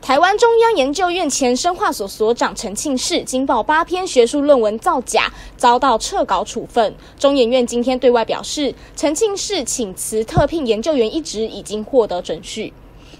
台湾中央研究院前生化所所长陈庆世，经报八篇学术论文造假，遭到撤稿处分。中研院今天对外表示，陈庆世请辞特聘研究员一职已经获得准许。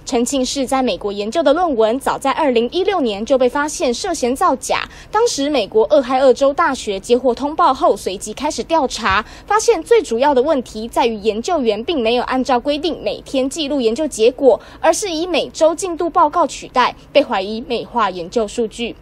陈庆世在美国研究的论文，早在二零一六年就被发现涉嫌造假。当时美国俄亥俄州大学接获通报后，随即开始调查，发现最主要的问题在于研究员并没有按照规定每天记录研究结果，而是以每周进度报告取代，被怀疑美化研究数据。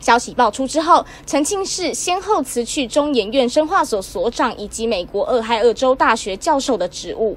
消息爆出之后，陈庆世先后辞去中研院生化所所长以及美国俄亥俄州大学教授的职务。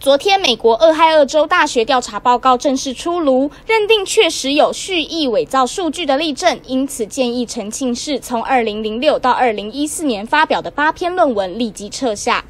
昨天，美国俄亥俄州大学调查报告正式出炉，认定确实有蓄意伪造数据的例证，因此建议陈庆世从二零零六到二零一四年发表的八篇论文立即撤下。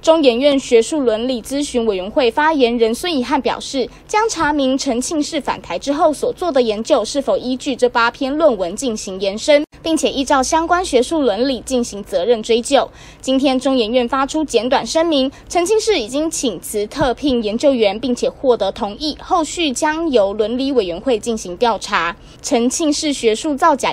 中研院学术伦理咨询委员会发言人孙以汉表示，将查明陈庆世返台之后所做的研究是否依据这八篇论文进行延伸，并且依照相关学术伦理进行责任追究。今天中研院发出简短声明，澄清是已经请辞特聘研究员，并且获得同意，后续将由伦理委员会进行调查。澄清是学术造假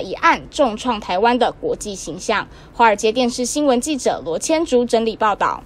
一案重创台湾的国际形象。华尔街电视新闻记者罗千竹整理报道。